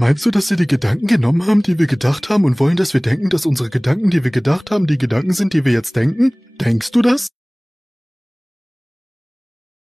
Meinst du, dass sie die Gedanken genommen haben, die wir gedacht haben und wollen, dass wir denken, dass unsere Gedanken, die wir gedacht haben, die Gedanken sind, die wir jetzt denken? Denkst du das?